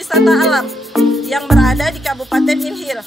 wisata alam yang berada di Kabupaten Inhil.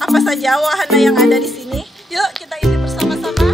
Apa saja wahana yang ada di sini? Yuk kita isi bersama-sama.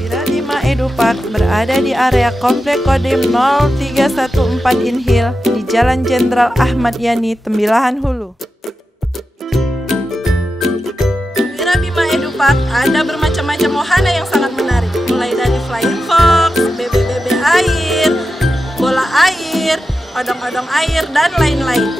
Wirabima Edu Park berada di area Komplek Kodim 0314 Inhil di Jalan Jenderal Ahmad Yani, Tembilahan Hulu. Wirabima Edu Park ada bermacam-macam wahana yang odong-odong air, dan lain-lain.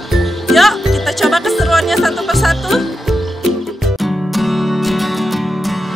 Yuk, kita coba keseruannya satu persatu.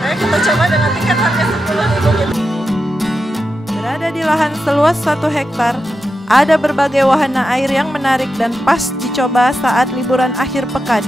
Ayo kita coba dengan tiket harga 10 ribu Berada di lahan seluas 1 hektar, ada berbagai wahana air yang menarik dan pas dicoba saat liburan akhir pekan.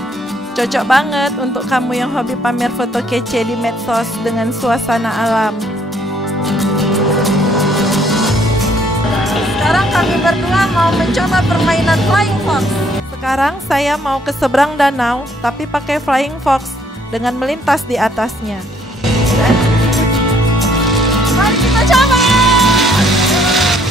Cocok banget untuk kamu yang hobi pamer foto kece di medsos dengan suasana alam. Mau mencoba permainan flying fox. Sekarang saya mau ke seberang danau, tapi pakai flying fox dengan melintas di atasnya.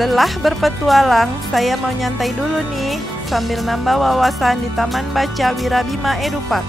Lelah berpetualang, saya mau nyantai dulu nih sambil nambah wawasan di Taman Baca Wirabima Edupak.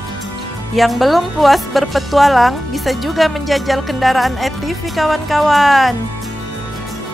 Yang belum puas berpetualang bisa juga menjajal kendaraan ATV kawan-kawan.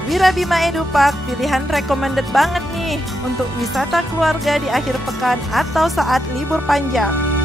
Wirabima Edupak pilihan recommended banget nih untuk wisata keluarga di akhir pekan atau saat libur panjang.